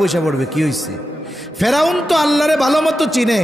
পয়সা পড়বে, কি হয়েছে ফেরাউন তো আল্লাহরে ভালো মতো চিনে।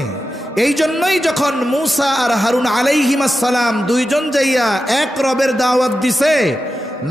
এই জন্যই যখন মুসা আর হারুন আলাইহিমাসালাম দুইজন যাইয়া এক রবের দাওয়াত দিছে,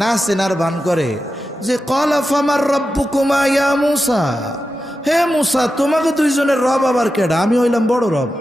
না সেনার বান করে যে, কল আফামার রব্বু কুমা ইয়া মুসা? হে মুসা, তোমাকে দুইজনের রব আবার কেডা? আমি হইলাম বড় রব।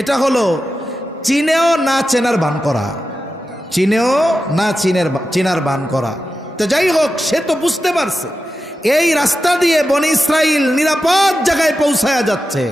এটা হলো চিনেও না চেনার বান করা। চিনেও না চিনের চিনার বান করা। তো যাই হোক, সে তো বুঝতে পারছে। এই রাস্তা দিয়ে বনি ইসরাইল নিরাপদ জায়গায় পৌঁছায়া যাচ্ছে।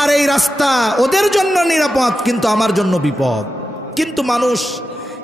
আর এই রাস্তা ওদের জন্য নিরাপদ, কিন্তু আমার জন্য বিপদ। কিন্তু মানুষ,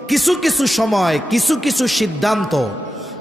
কিছু কিছু সময়, কিছু কিছু সিদ্ধান্ত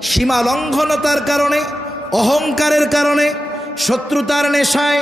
সীমা লঙ্ঘনতার কারণে, অহংকারের কারণে, শত্রুতার নেশায়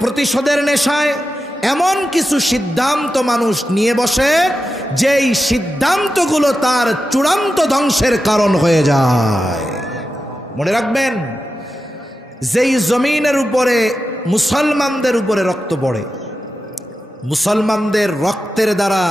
প্রতিশোধের নেশায় এমন কিছু সিদ্ধান্ত মানুষ নিয়ে বসে, যেই সিদ্ধান্তগুলো তার চূড়ান্ত ধ্বংসের কারণ হয়ে যায়। মনে রাখবেন, যেই জমিনের উপরে মুসলমানদের উপরে রক্ত পড়ে, মুসলমানদের রক্তের দ্বারা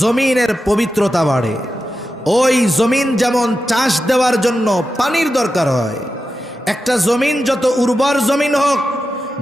জমিনের পবিত্রতা বাড়ে। ওই জমিন যেমন চাষ দেওয়ার জন্য পানির দরকার হয়, একটা জমিন যত উর্বর জমিন হোক,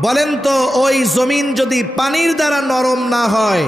বলেন তো ওই জমিন যদি পানির দ্বারা নরম না হয়,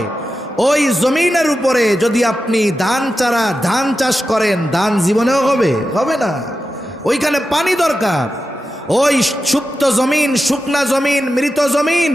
ওই জমিনের উপরে যদি আপনি ধান চারা, ধান চাষ করেন, ধান জীবনেও হবে হবে না। ওইখানে পানি দরকার। ওই সুপ্ত জমিন, শুকনা জমিন, মৃত জমিন,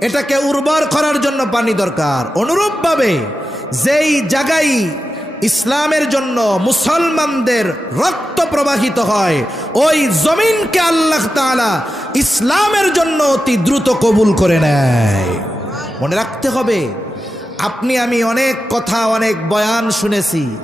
এটাকে উর্বর করার জন্য পানি দরকার। অনুরূপভাবে যেই জায়গায় ইসলামের জন্য মুসলমানদের রক্ত প্রবাহিত হয়, ওই জমিনকে আল্লাহ তাআলা ইসলামের জন্য অতি দ্রুত কবুল করে নেয়। মনে রাখতে হবে, আপনি আমি অনেক কথা, অনেক বয়ান শুনেছি,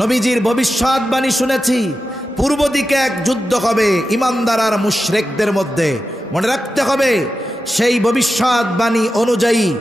নবীজির ভবিষ্যৎবাণী শুনেছি পূর্ব দিকে এক যুদ্ধ হবে ইমানদার আর মুশরেকদের মধ্যে। মনে রাখতে হবে, সেই ভবিষ্যৎবাণী অনুযায়ী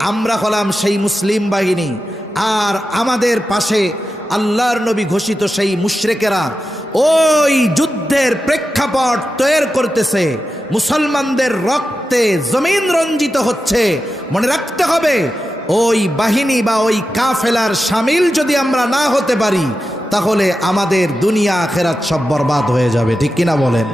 আমরা হলাম সেই মুসলিম বাহিনী। আর আমাদের পাশে আল্লাহর নবী ঘোষিত সেই মুশরেকেরা ওই যুদ্ধের প্রেক্ষাপট তৈরি করতেছে। মুসলমানদের রক্তে জমিন রঞ্জিত হচ্ছে। মনে রাখতে হবে, ওই বাহিনী বা ওই কাফেলার সামিল যদি আমরা না হতে পারি তাহলে আমাদের দুনিয়া খেরাত সব বরবাদ হয়ে যাবে, ঠিক কিনা বলেন?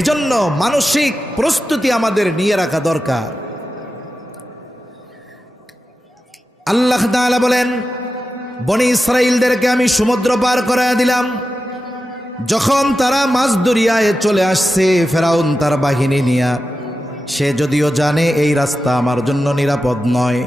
এজন্য মানসিক প্রস্তুতি আমাদের নিয়ে রাখা দরকার। আল্লাহ বলেন, বনি ইসরাইলদেরকে আমি সমুদ্র পার করে দিলাম। যখন তারা মাছ দরিয়ায় চলে আসছে, ফেরাউন তার বাহিনী নিয়ে। সে যদিও জানে এই রাস্তা আমার জন্য নিরাপদ নয়,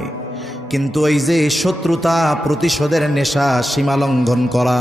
কিন্তু এই যে শত্রুতা প্রতিশোধের নেশা সীমা লঙ্ঘন করা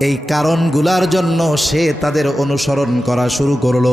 এই কারণগুলার জন্য সে তাদের অনুসরণ করা শুরু করল।